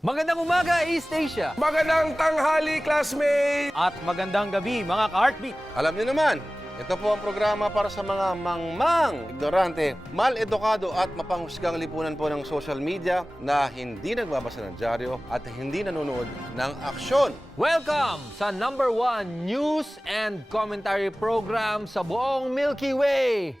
Magandang umaga, East Asia! Magandang tanghali, classmate! At magandang gabi mga ka-heartbeat. Alam niyo naman, ito po ang programa para sa mga mangmang, ignorante, mal-edukado at mapanghusgang lipunan po ng social media na hindi nagbabasa ng dyaryo at hindi nanonood ng aksyon. Welcome sa number one news and commentary program sa buong Milky Way.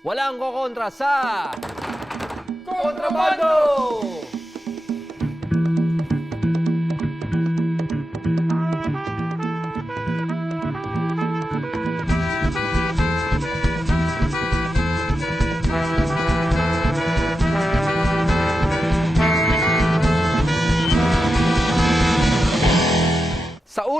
Walang kokontra sa... Kontrabando! Sa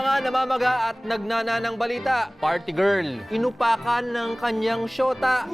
mga namamaga at nagnananang balita, party girl, inupakan ng kanyang syota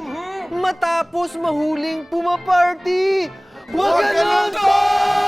matapos mahuling pumaparty. Huwag ganun, tol!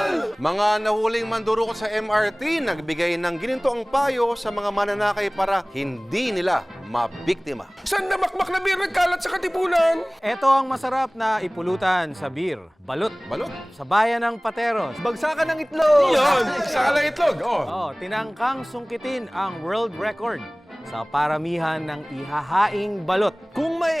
Mga nahuling mandurukot sa MRT nagbigay ng ginintoang payo sa mga mananakay para hindi nila mabiktima. Saan namakmak na beer nagkalat sa katipunan? Ito ang masarap na ipulutan sa beer. Balot. Balot. Sa bayan ng Pateros. Bagsakan ng itlog! Yan! Sa kalang itlog, oh. Oh, tinangkang sungkitin ang world record sa paramihan ng ihahaing balot. Kung may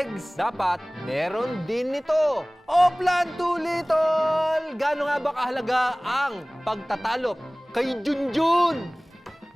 eggs, dapat meron din nito. O plan tuli, tol! Gano'n nga ba kahalaga ang pagtatalop kay Junjun?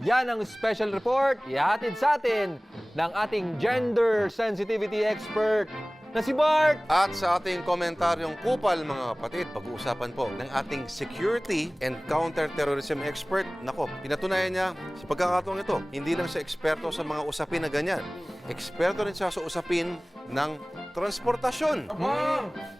Yan ang special report ihatid sa atin ng ating gender sensitivity expert na si Bart. At sa ating komentaryong kupal, mga kapatid, pag-uusapan po ng ating security and counter-terrorism expert. Nako, pinatunayan niya sa pagkakataong ito, hindi lang siya eksperto sa mga usapin na ganyan. Eksperto rin siya sa usapin ng transportasyon.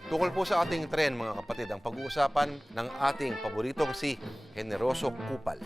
Tungkol po sa ating trend, mga kapatid, ang pag-uusapan ng ating paboritong si Generoso Kupal.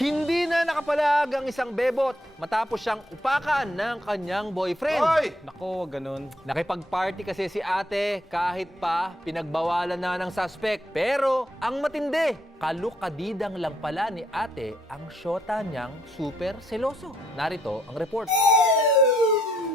Hindi na nakapalag ang isang bebot matapos siyang upakan ng kanyang boyfriend. Hoy! Nako, wag ganun. Nakipag-party kasi si ate kahit pa pinagbawalan na ng suspect. Pero ang matindi, kalukadidang lang pala ni ate ang syota niyang super seloso. Narito ang report.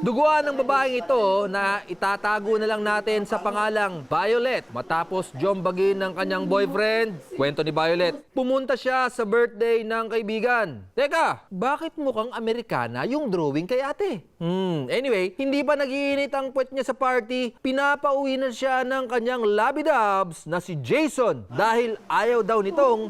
Duguan ng babaeng ito na itatago na lang natin sa pangalang Violet matapos jombagin ng kanyang boyfriend. Kwento ni Violet, pumunta siya sa birthday ng kaibigan. Teka, bakit mukhang Amerikana yung drawing kay ate? Hmm, anyway, hindi pa nagiinit ang puwet niya sa party, pinapauwi na siya ng kanyang labidabs na si Jason dahil ayaw daw nitong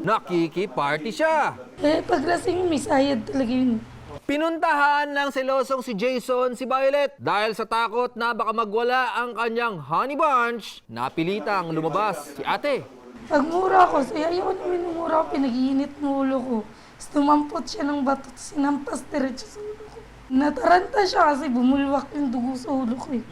nakiki-party siya. Eh, paglasing may sayad talaga yun. Pinuntahan ng selosong si Jason si Violet dahil sa takot na baka magwala ang kanyang honey bunch, napilitang lumabas si ate. Pag mura ko, say, ayaw na minumura ko, pinag-iinit ng ulo ko. Tapos tumampot siya ng bato, tapos sinampas diretso sa ulo ko. Nataranta siya kasi bumulwak yung dugo sa ulo ko eh.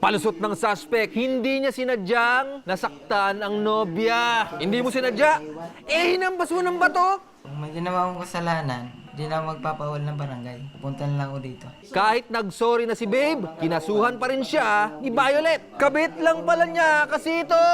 Palusot ng suspect, hindi niya sinadyang nasaktan ang nobya. Hindi mo sinadya? Eh, hinampas mo ng bato? Kung may ginawa akong kasalanan, di na magpapawal ng barangay. Pupunta na lang ako dito. Kahit nagsorry na si Babe, kinasuhan pa rin siya ni Violet. Kabit lang pala niya kasi ito.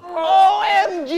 OMG!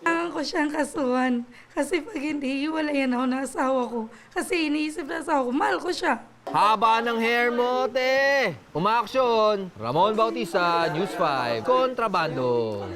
Kailangan ko siyang kasuhan. Kasi pag hindi, hiwalayan ako ng asawa ko. Kasi iniisip na asawa ko, mahal ko siya. Haba ng hair mo, te. Umaaksyon. Ramon Bautista, News 5, Kontrabando.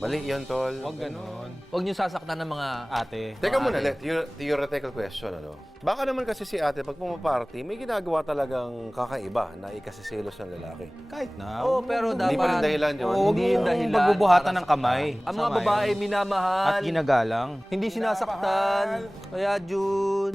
Mali yun, tol. Wag ganun. Huwag niyo sasaktan ng mga Ate. Teka muna, let, theor- theoretical question, ano? Baka naman kasi si ate, pag pumaparty, may ginagawa talagang kakaiba na ikasiselos ng lalaki. Kahit na. Oo, pero dapat... Hindi pa rin dahilan yun. Oo, Hindi yung dahilan Magbubuhatan para ng kamay. Ang mga Sama babae yun. minamahal. At ginagalang. Hindi sinasaktan. Kaya, Jun,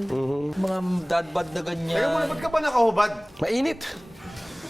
mga dadbad na ganyan. Teka muna, ba't ka ba nakahubad? Mainit.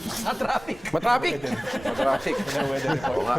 Sa traffic. Matraffic. Traffic. Oo nga.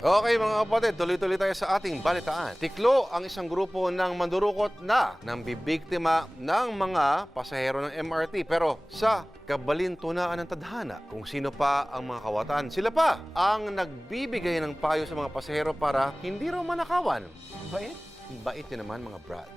Okay mga kapatid, tuloy-tuloy tayo sa ating balitaan. Tiklo ang isang grupo ng mandurukot na nang bibiktima ng mga pasahero ng MRT. Pero sa kabalintunaan ng tadhana, kung sino pa ang mga kawatan, sila pa ang nagbibigay ng payo sa mga pasahero para hindi raw manakawan. Bait? Bait din naman mga brad.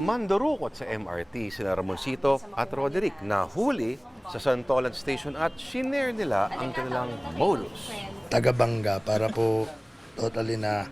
Mandurukot sa MRT sina Ramoncito at Roderick na huli sa Santolan Station at shinare nila ang kanilang modus. taga-bangga para po totally na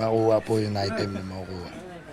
makuha po yung item na makukuha.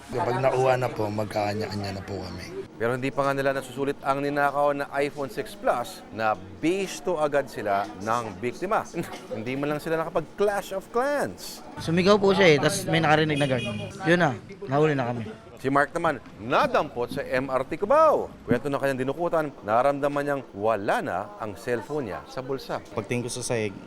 Kapag nakuha na po, magkakanya-kanya na po kami. Pero hindi pa nga nila nasusulit ang ninakaw na iPhone 6 Plus na bisto agad sila ng biktima. hindi man lang sila nakapag-clash of clans. Sumigaw po siya eh, tapos may nakarinig na guard. Yun na, nahuli na kami. Si Mark naman, nadampot sa MRT Cubao. Kwento na kanyang dinukutan, naramdaman niyang wala na ang cellphone niya sa bulsa. Pagtingin ko sa sahig,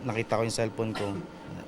nakita ko yung cellphone ko,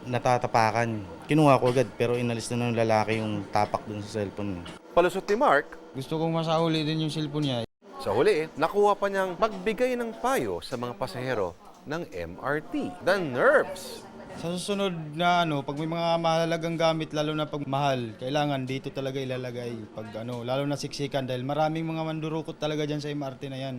natatapakan. Kinuha ko agad, pero inalis na ng lalaki yung tapak dun sa cellphone. Palusot ni Mark, Gusto kong masauli din yung cellphone niya. sa huli, nakuha pa niyang magbigay ng payo sa mga pasahero ng MRT. The nerves! Sa susunod na ano, pag may mga mahalagang gamit, lalo na pag mahal, kailangan dito talaga ilalagay. Pag ano, lalo na siksikan dahil maraming mga mandurukot talaga dyan sa MRT na yan.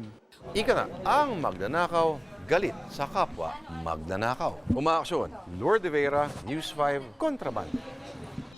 Ika nga, ang magnanakaw, galit sa kapwa magnanakaw. Umaaksyon, Lord de Vera, News 5, Kontraband.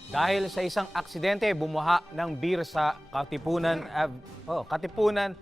Dahil sa isang aksidente, bumuha ng beer sa Katipunan, Ave- oh, Katipunan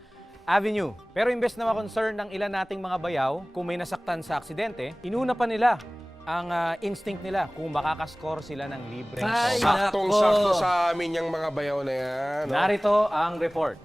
Avenue. Pero imbes na ma-concern ng ilan nating mga bayaw kung may nasaktan sa aksidente, inuna pa nila ang ah, instinct nila kung makakaskor sila ng libre. Ay, Saktong-sakto sa amin yung mga bayaw na yan. no? Narito ang report.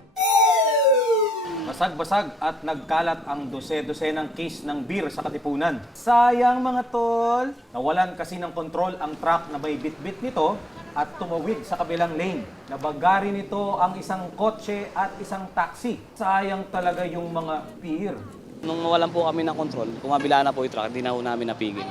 Basag-basag at nagkalat ang dose-dose ng case ng beer sa Katipunan. Sayang mga tol! Nawalan kasi ng kontrol ang truck na may bit-bit nito at tumawid sa kabilang lane. Nabagari nito ang isang kotse at isang taxi. Sayang talaga yung mga beer. Nung mawalan po kami ng control, kumabila na po yung truck, hindi na po namin napigil.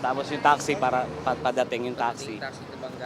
Tapos yung taxi, para pa- padating yung taxi.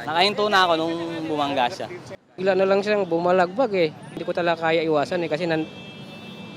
Nakahinto na ako nung bumangga siya. Bigla na lang siyang bumalagbag eh. Hindi ko talaga kaya iwasan eh kasi nan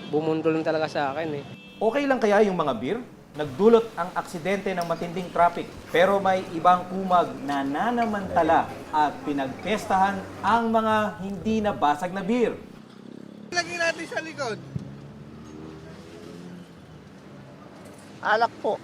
bumundol lang talaga sa akin eh. Okay lang kaya yung mga beer? Nagdulot ang aksidente ng matinding traffic. Pero may ibang kumag na nanamantala at pinagpestahan ang mga hindi nabasag na beer. Lagyan natin sa likod. Alak po.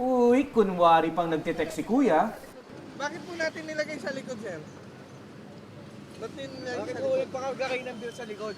Uy, kunwari pang nagtitext si kuya. Bakit po natin nilagay sa likod, sir? Ba't nilagay po nagpakagakay ng beer sa likod?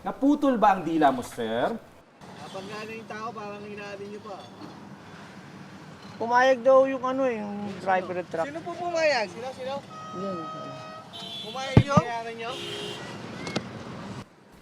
Naputol ba ang dila mo, sir? Kapag nga na yung tao, parang hinahali niyo pa. Pumayag daw yung ano eh, yung driver ng truck. Sino po pumayag? Sino, sino? Yun. Pumayag nyo? Pumayag nyo?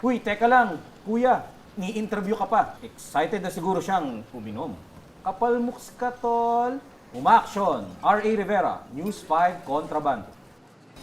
Uy, teka lang. Kuya, ni-interview ka pa. Excited na siguro siyang uminom. Kapal muks ka, tol. Umaksyon. R.A. Rivera, News 5, Contraband.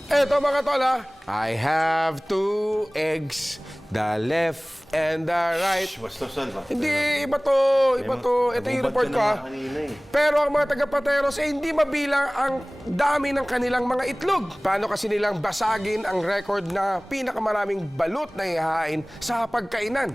Eto mga tol ha. I have two eggs, the left and the right. Hindi, iba to, iba to. Ito yung report ko ha. Pero ang mga taga-Pateros, eh, hindi mabilang ang dami ng kanilang mga itlog. Paano kasi nilang basagin ang record na pinakamaraming balut na ihahain sa pagkainan?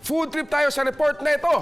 Food trip tayo sa report na ito.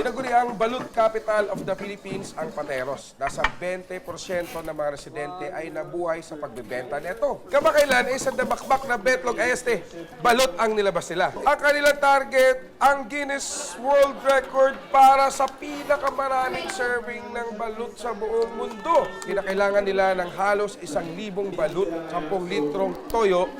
Tinaguri ang balut capital of the Philippines ang Pateros. Nasa 20% ng mga residente ay nabuhay sa pagbebenta nito. Kamakailan ay sa dabakbak na betlog este, balot ang nilabas nila. Ang kanilang target, ang Guinness World Record para sa pinakamaraming serving ng balut sa buong mundo. Kinakailangan nila ng halos isang libong balut, 10 litrong toyo,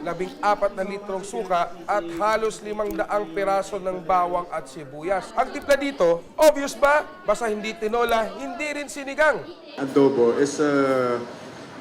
labing apat na litrong suka at halos limang daang piraso ng bawang at sibuyas. Ang tipla dito, obvious ba? Basta hindi tinola, hindi rin sinigang. Adobo is a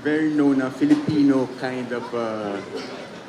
very known na Filipino kind of uh,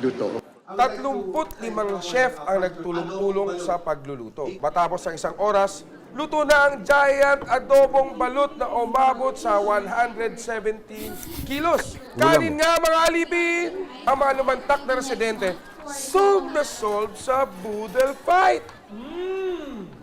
luto. 35 chef ang nagtulong-tulong sa pagluluto. Matapos ang isang oras, luto na ang giant adobong balut na umabot sa 117 kilos. Kanin nga mga alipin! Ang mga lumantak na residente, solve na solve sa boodle fight.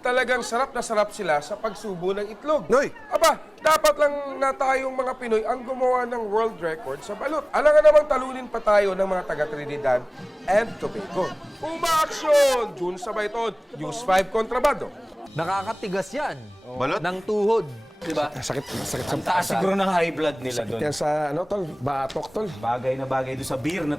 Talagang sarap na sarap sila sa pagsubo ng itlog. Noy! Aba, dapat lang na tayong mga Pinoy ang gumawa ng world record sa balot. Alangan namang talunin pa tayo ng mga taga Trinidad and Tobago. Umaaksyon! June Sabayton, News 5 Kontrabando. Nakakatigas yan. Balot? Ng tuhod. Diba? Sakit, sakit sa Taas siguro ng high blood nila doon. Yan sa, ano tol, batok tol. Bagay na bagay doon sa beer na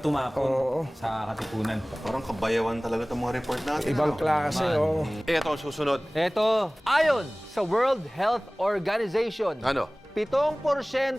tumakon Oo. sa Katipunan. Parang kabayawan talaga itong mga report natin. Ibang klase, oh. Ito ang susunod. Ito, ayon sa World Health Organization, Ano? 7%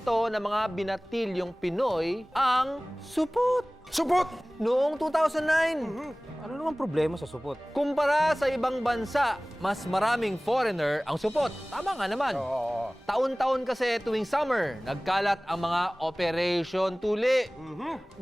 ng mga binatilyong Pinoy ang supot. Supot! Noong 2009. Ano naman problema sa supot? Kumpara sa ibang bansa, mas maraming foreigner ang supot. Tama nga naman. Oo. Taon-taon kasi tuwing summer, nagkalat ang mga operation tuli.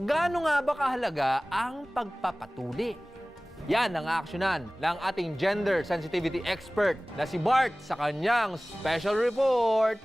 Gaano nga ba kahalaga ang pagpapatuli? Yan ang aaksyonan ng ating gender sensitivity expert na si Bart sa kanyang special report.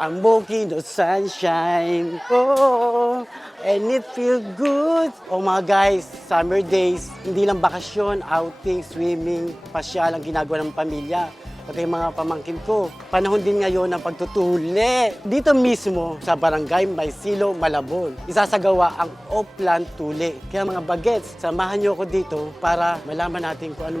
I'm walking the sunshine. Oh, and it feel good. Oh mga guys, summer days, hindi lang bakasyon, outing, swimming, pasyal ang ginagawa ng pamilya. Pati mga pamangkin ko. Panahon din ngayon ng pagtutuli. Dito mismo sa barangay Maysilo, Malabon, isasagawa ang Oplan Tuli. Kaya mga bagets, samahan niyo ako dito para malaman natin kung ano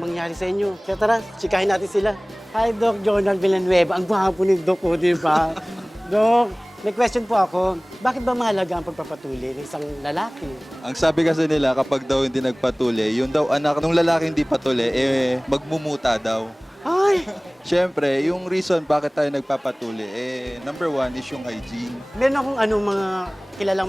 mangyari sa inyo. Kaya tara, chikahin natin sila. Hi, Doc Jonald Villanueva. Ang gwapo ni Doc ko, di ba? Doc, may question po ako. Bakit ba mahalaga ang pagpapatuli ng isang lalaki? Ang sabi kasi nila kapag daw hindi nagpatuli, yung daw anak ng lalaki hindi patuli, eh magmumuta daw. Ay! Siyempre, yung reason bakit tayo nagpapatuli, eh number one is yung hygiene. Meron akong ano, mga kilalang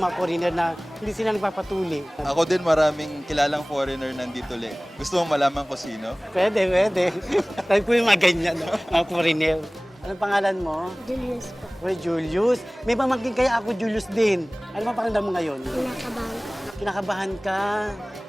mga foreigner na hindi sila nagpapatuli. Ako din maraming kilalang foreigner nandito le. Gusto mong malaman ko sino? Pwede, pwede. Tayo po yung mga ganyan, mga foreigner. Anong pangalan mo? Julius po. Uy, Julius. May pamangkin kaya ako, Julius din. Ano bang pakiramdam mo ngayon? Kinakabahan. Kinakabahan ka.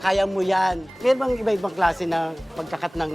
Kaya mo yan. Meron bang iba-ibang klase na pagkakat ng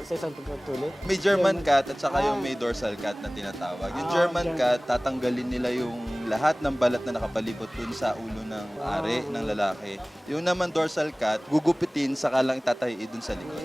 sa isang pagpapatuli? May German cat at saka yung may dorsal cat na tinatawag. Yung Ah, German German. cat, tatanggalin nila yung lahat ng balat na nakapalibot dun sa ulo ng ari ng lalaki. Yung naman dorsal cat, gugupitin saka lang itatahi dun sa likod.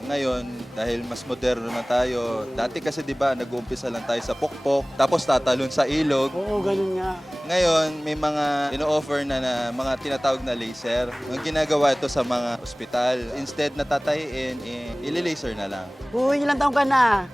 Ngayon, dahil mas moderno na tayo, dati kasi 'di ba, nag-uumpisa lang tayo sa pokpok, tapos tatalon sa ilog. Oo, ganun nga. Ngayon, may mga ino-offer na, na mga tinatawag na laser. Ang ginagawa ito sa mga ospital, instead na tatayin, eh, ili-laser na lang. Uy, ilang taong ka na?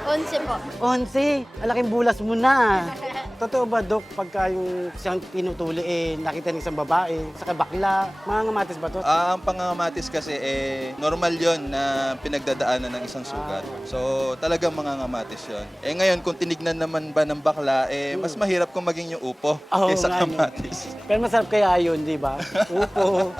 Onse po. Onsi, alaking bulas mo na. Totoo ba, Dok, pagka yung siyang tinutuli, eh, nakita ng isang babae, saka bakla, mga ngamatis ba to? Ah, ang pangangamatis kasi eh normal 'yon na pinagdadaanan ng isang sugat. So, talagang mangangamatis 'yon. Eh ngayon kung tinignan naman ba ng bakla eh mas mahirap kung maging yung upo Oo kaysa nga, no. kamatis. Pero masarap kaya yun, di ba? Upo,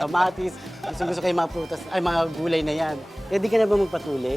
kamatis, gusto gusto kayo mga prutas, ay mga gulay na yan. Ready ka na ba magpatuli?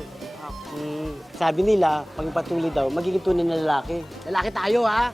Hmm, sabi nila, pag patuli daw, magiging tunay na lalaki. Lalaki tayo, ha?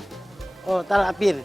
O, tara, apir.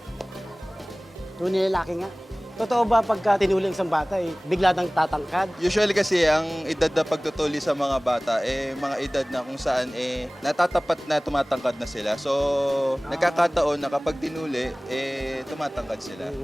Tunay na lalaki nga. Totoo ba pagka tinuli ang isang bata, eh, bigla nang tatangkad? Usually kasi ang edad na pagtutuli sa mga bata eh mga edad na kung saan eh natatapat na tumatangkad na sila. So, nagkakataon na kapag tinuli eh tumatangkad sila.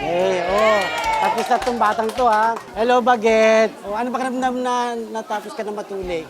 Eh, oh, tapos na itong batang to, ha? Hello, Baget. O, ano ba karamdam na natapos ka na matuli?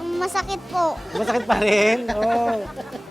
Masakit po. Masakit pa rin? Oh.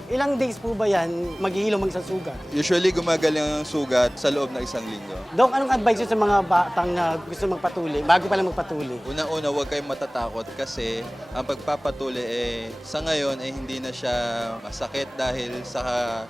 Ilang days po ba yan maghihilom ang isang sugat? Usually gumagaling ang sugat sa loob ng isang linggo. Dok, anong advice yun sa mga batang na gusto magpatuli, bago pa lang magpatuli? Una-una, huwag kayong matatakot kasi ang pagpapatuli eh, sa ngayon eh hindi na siya masakit dahil sa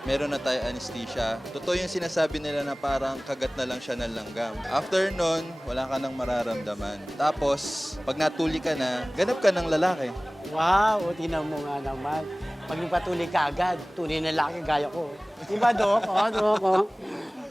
meron na tayo anesthesia. Totoo yung sinasabi nila na parang kagat na lang siya ng langgam. After nun, wala ka nang mararamdaman. Tapos, pag natuli ka na, ganap ka ng lalaki. Wow, tinan mo nga naman. Pag nagpatuli ka agad, tunay na laki gaya ko. Di ba, Dok? Oh, Dok, oh.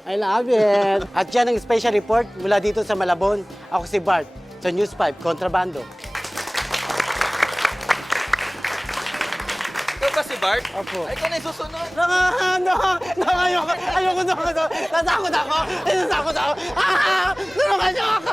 I love it. At yan ang special report mula dito sa Malabon. Ako si Bart sa News 5, Kontrabando. Ikaw ba si Bart? Opo. Ay, ikaw na yung susunod. No, no, no, ayoko, ayoko, no, no, natakot ako, natakot ako, ah, tulungan niyo ako.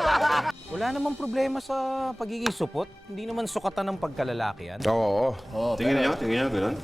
Wala namang problema sa pagiging supot. Hindi naman sukatan ng pagkalalaki yan. Oo. Tingin niyo, tingin niyo, ganun?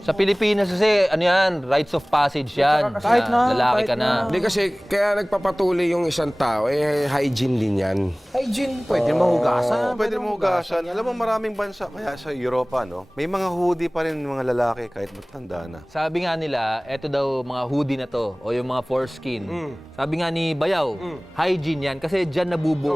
Sa Pilipinas kasi, ano yan, rites of passage yan. Kahit na, Lalaki kahit ka na. Hindi kasi, kaya nagpapatuli yung isang tao, eh, hygiene din yan. Hygiene, pwede mahugasan. Oo, pwede mo hugasan. Alam mo, maraming bansa, kaya sa Europa, no? May mga hoodie pa rin mga lalaki kahit matanda na. Sabi nga nila, eto daw mga hoodie na to o yung mga foreskin. Sabi nga ni Bayaw, hygiene yan kasi diyan nabubuo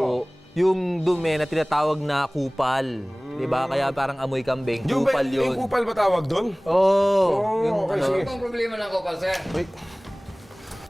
yung dumi na tinatawag na kupal. 'Di ba? Kaya parang amoy kambing. Yung, ba, kupal yun. yung kupal ba tawag doon? Oo. yung, okay, sige.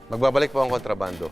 Magbabalik po ang kontrabando.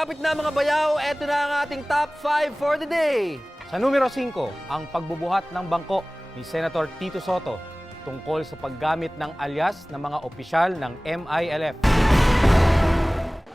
Malapit na mga bayaw, eto na ang ating top 5 for the day. Sa numero 5, ang pagbubuhat ng bangko ni Senator Tito Soto tungkol sa paggamit ng alias ng mga opisyal ng MILF.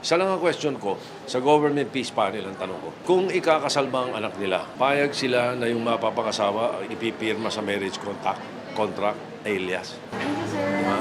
Isa lang ang question ko, sa government peace panel ang tanong ko, kung ikakasal ba ang anak nila, payag sila na yung mapapakasawa, ipipirma sa marriage contract, contract alias.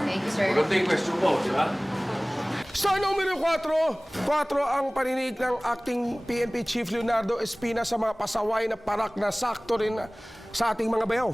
Thank you, sir. Maganda yung question mo, di ba? Sa numero 4, 4 ang paninig ng acting PNP Chief Leonardo Espina sa mga pasaway na parak na sakto rin sa ating mga bayaw.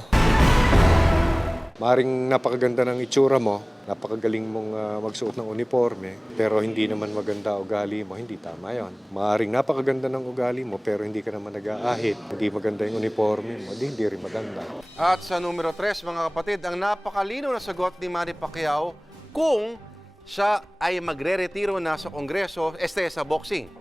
Maring napakaganda ng itsura mo, napakagaling mong ah, magsuot ng uniforme, pero hindi naman maganda ugali mo, hindi tama yon. Maring napakaganda ng ugali mo, pero hindi ka naman nag-aahit, hindi maganda yung uniforme mo, di hindi rin maganda. At sa numero 3, mga kapatid, ang napakalino na sagot ni Manny Pacquiao kung siya ay magre-retiro na sa Kongreso, este sa boxing.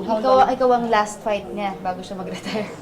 Ikaw, ikaw ang last fight niya bago siya mag-retire.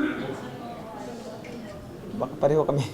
Baka pareho kami.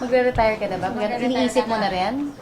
Magre-retire ka na ba? Kaya iniisip mo na rin?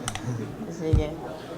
Sige.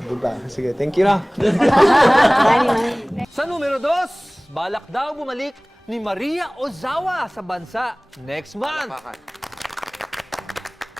Diba? Sige, thank you na. Sa numero 2, balak daw bumalik ni Maria Ozawa sa bansa next month.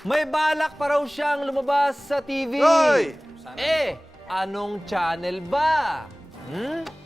May balak pa raw siyang lumabas sa TV. Hoy! Eh, anong channel ba? Hmm?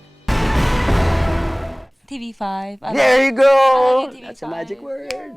TV5. There you go! TV5. That's a magic word.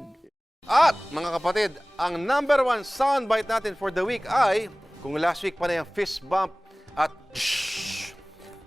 At mga kapatid, ang number one soundbite natin for the week ay, kung last week pa na yung fist bump at shh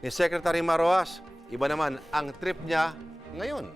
ni Secretary Maroas, iba naman ang trip niya ngayon.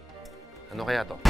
Ano kaya to?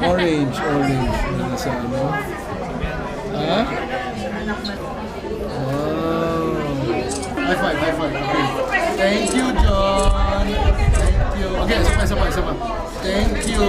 Orange, orange. Ano sa ano? Ha? Oh. High five, high five. Okay. Thank you, John. Thank you. Okay, isa pa, isa pa, isa pa. Thank you.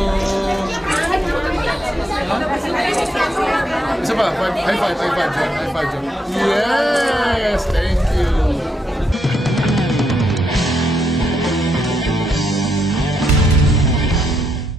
Isa pa, five, high five, high five, John. High five, John. Yes! Thank you.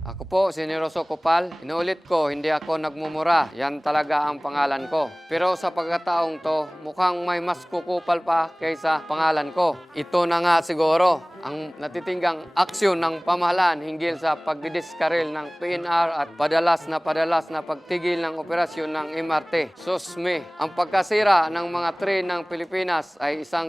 Ako po, si Neroso Kopal. Inuulit ko, hindi ako nagmumura. Yan talaga ang pangalan ko. Pero sa pagkataong to, mukhang may mas kukupal pa kaysa pangalan ko. Ito na nga siguro ang natitinggang aksyon ng pamahalaan hinggil sa pagdidiskaril ng PNR at padalas na padalas na pagtigil ng operasyon ng MRT. Susme, ang pagkasira ng mga train ng Pilipinas ay isang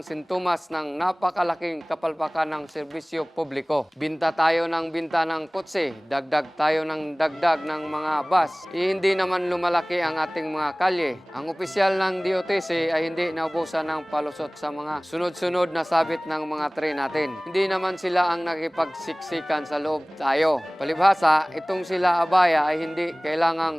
sintomas ng napakalaking kapalpakan ng serbisyo publiko. Binta tayo ng binta ng kotse, dagdag tayo ng dagdag ng mga bus. Eh, hindi naman lumalaki ang ating mga kalye. Ang opisyal ng DOTC ay hindi naubusan ng palusot sa mga sunod-sunod na sabit ng mga train natin. Hindi naman sila ang nakipagsiksikan sa loob tayo. Palibhasa, itong sila abaya ay hindi kailangang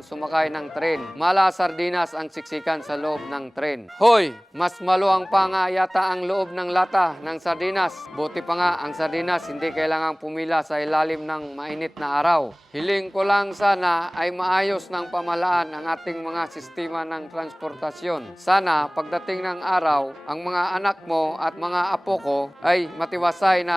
sumakay ng tren. Mala sardinas ang siksikan sa loob ng tren. Hoy, mas maluwang pa nga yata ang loob ng lata ng sardinas. Buti pa nga ang sardinas hindi kailangang pumila sa ilalim ng mainit na araw. Hiling ko lang sana ay maayos ng pamalaan ang ating mga sistema ng transportasyon. Sana pagdating ng araw, ang mga anak mo at mga apo ko ay matiwasay na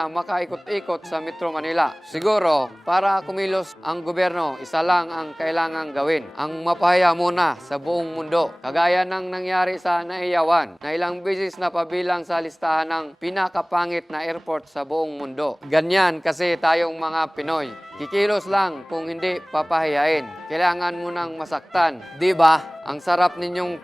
makaikot-ikot sa Metro Manila. Siguro, para kumilos ang gobyerno, isa lang ang kailangang gawin. Ang mapahaya muna sa buong mundo. Kagaya ng nangyari sa Naiyawan, na ilang beses na pabilang sa listahan ng pinakapangit na airport sa buong mundo. Ganyan kasi tayong mga Pinoy. Kikilos lang kung hindi papahayain. Kailangan mo nang masaktan. Ba? Ang sarap ninyong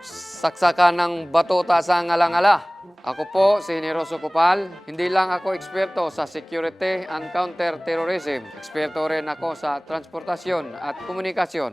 saksakan ng batuta sa ngalangala. Ako po si Neroso Kupal. Hindi lang ako eksperto sa security and counter-terrorism. Eksperto rin ako sa transportasyon at komunikasyon.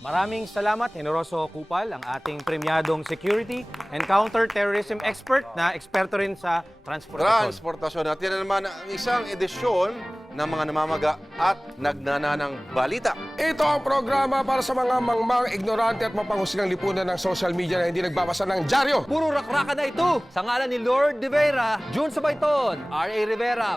Maraming salamat, Generoso Kupal, ang ating premiadong security and counter-terrorism expert na eksperto rin sa transportasyon. Transportasyon. At yan na naman ang isang edisyon ng mga namamaga at nagnananang balita. Ito ang programa para sa mga mangmang, ignorante at mapanghusgang lipunan ng social media na hindi nagbabasa ng dyaryo. Puro rakraka na ito. Sa ngalan ni Lord De Vera, June Sabayton, R.A. Rivera,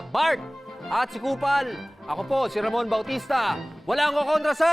Bart, at si Kupal. Ako po, si Ramon Bautista. Walang kukontra sa...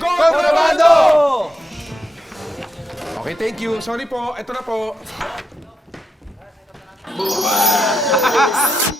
Kontrabando! Okay, thank you. Sorry po, ito na po.